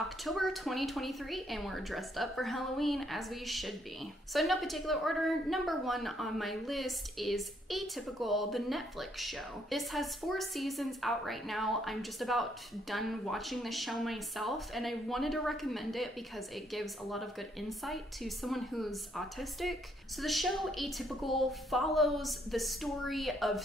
October 2023 and we're dressed up for Halloween as we should be. So in no particular order, number one on my list is Atypical, the Netflix show. This has four seasons out right now. I'm just about done watching the show myself and I wanted to recommend it because it gives a lot of good insight to someone who's autistic. So the show Atypical follows the story of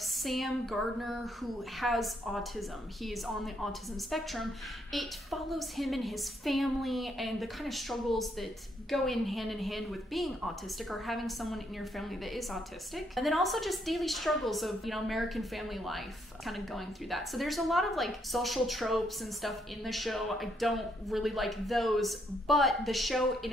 Sam Gardner who has autism. He's on the autism spectrum. It follows him and his family and the kind of struggles that go in hand in hand with being autistic or having someone in your family that is autistic. And then also just daily struggles of, you know, American family life, kind of going through that. So there's a lot of like social tropes and stuff in the show. I don't really like those, but the show in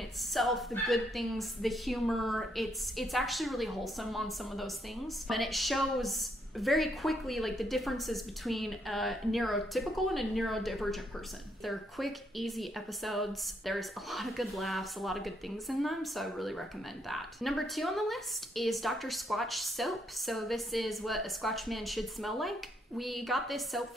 itself, the good things, the humor, it's it's actually really wholesome on some of those things. And it shows very quickly like the differences between a neurotypical and a neurodivergent person. They're quick, easy episodes. There's a lot of good laughs, a lot of good things in them, so I really recommend that. Number two on the list is Dr. Squatch soap. So this is what a Squatch man should smell like. We got this soap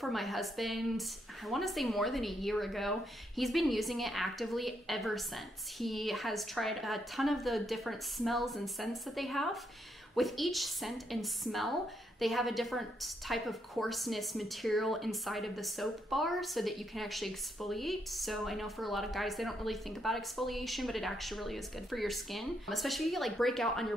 for my husband, I want to say more than a year ago. He's been using it actively ever since. He has tried a ton of the different smells and scents that they have. With each scent and smell, they have a different type of coarseness material inside of the soap bar so that you can actually exfoliate. So I know for a lot of guys, they don't really think about exfoliation, but it actually really is good for your skin. Um, especially if you like breakout on your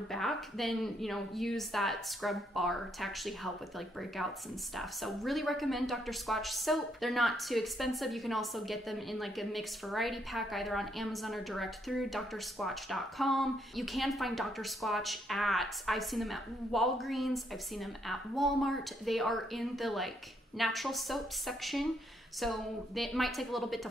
back, then, you know, use that scrub bar to actually help with like breakouts and stuff. So really recommend Dr. Squatch soap. They're not too expensive. You can also get them in like a mixed variety pack, either on Amazon or direct through drsquatch.com. You can find Dr. Squatch at, I've seen them at Walgreens, I've seen them at at Walmart. They are in the like natural soap section. So it might take a little bit to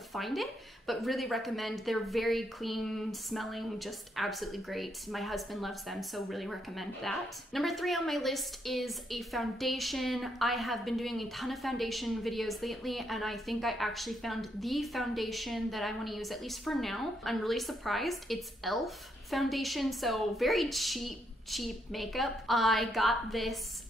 find it, but really recommend. They're very clean smelling, just absolutely great. My husband loves them, so really recommend that. Number three on my list is a foundation. I have been doing a ton of foundation videos lately, and I think I actually found the foundation that I wanna use, at least for now. I'm really surprised. It's e.l.f. foundation, so very cheap cheap makeup. I got this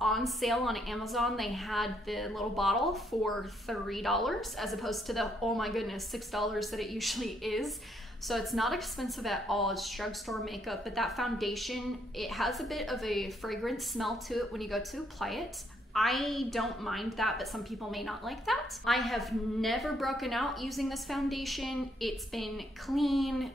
on sale on Amazon. They had the little bottle for $3 as opposed to the, oh my goodness, $6 that it usually is. So it's not expensive at all. It's drugstore makeup, but that foundation, it has a bit of a fragrant smell to it when you go to apply it. I don't mind that, but some people may not like that. I have never broken out using this foundation. It's been clean,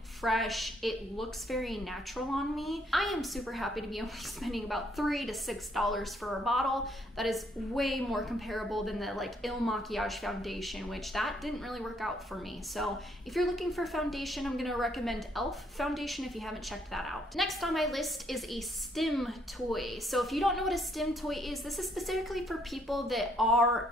fresh. It looks very natural on me. I am super happy to be only spending about three to six dollars for a bottle. That is way more comparable than the like Il Makiage foundation, which that didn't really work out for me. So if you're looking for foundation, I'm gonna recommend e.l.f. foundation if you haven't checked that out. Next on my list is a stim toy. So if you don't know what a stim toy is, this is specifically for people that are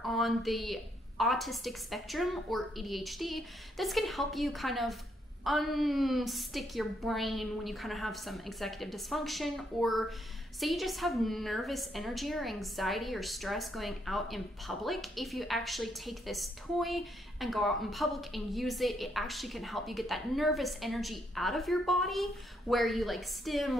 on the autistic spectrum or ADHD, this can help you kind of unstick your brain when you kind of have some executive dysfunction or say you just have nervous energy or anxiety or stress going out in public. If you actually take this toy and go out in public and use it it actually can help you get that nervous energy out of your body where you like stim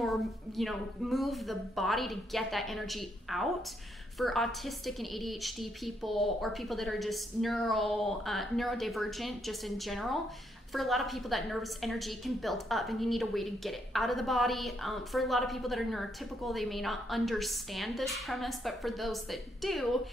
or you know move the body to get that energy out for autistic and ADHD people or people that are just neuro uh, neurodivergent just in general for a lot of people that nervous energy can build up and you need a way to get it out of the body um, for a lot of people that are neurotypical they may not understand this premise but for those that do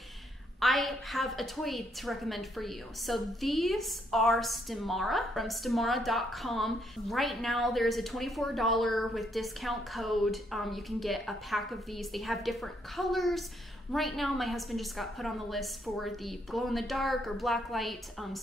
I have a toy to recommend for you. So these are Stimara from Stimara.com. Right now there's a $24 with discount code. Um, you can get a pack of these. They have different colors. Right now, my husband just got put on the list for the glow in the dark or black light um.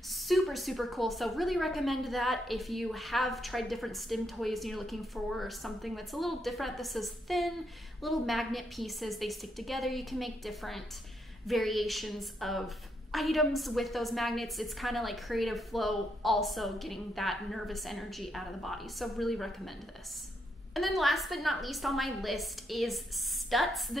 Super, super cool. So really recommend that if you have tried different stim toys and you're looking for something that's a little different. This is thin, little magnet pieces. They stick together. You can make different variations of items with those magnets. It's kind of like creative flow, also getting that nervous energy out of the body. So really recommend this. And then last but not least on my list is Stutz, the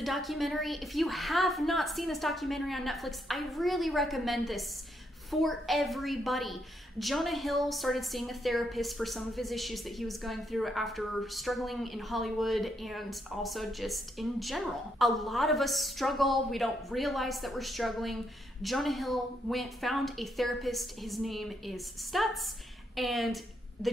documentary. If you have not seen this documentary on Netflix, I really recommend this for everybody. Jonah Hill started seeing a therapist for some of his issues that he was going through after struggling in Hollywood and also just in general. A lot of us struggle, we don't realize that we're struggling. Jonah Hill went found a therapist. His name is Stutz and the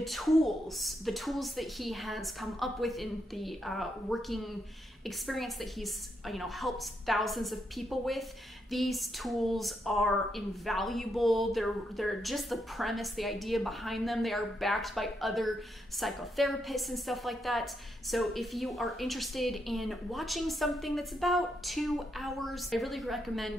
tools, the tools that he has come up with in the uh, working experience that he's uh, you know helped thousands of people with these tools are invaluable. They're they're just the premise the idea behind them. They are backed by other psychotherapists and stuff like that. So if you are interested in watching something that's about two hours i really recommend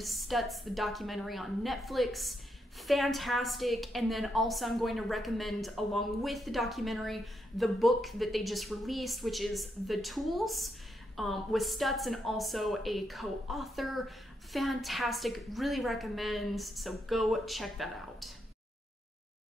stutz the documentary on netflix fantastic and then also i'm going to recommend along with the documentary the book that they just released which is the tools um, with Stutz and also a co author. Fantastic, really recommend. So go check that out.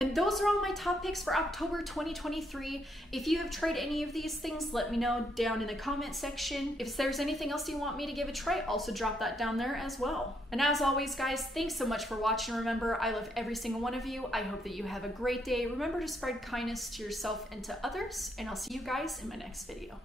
And those are all my top picks for October 2023. If you have tried any of these things, let me know down in the comment section. If there's anything else you want me to give a try, also drop that down there as well. And as always, guys, thanks so much for watching. Remember, I love every single one of you. I hope that you have a great day. Remember to spread kindness to yourself and to others, and I'll see you guys in my next video.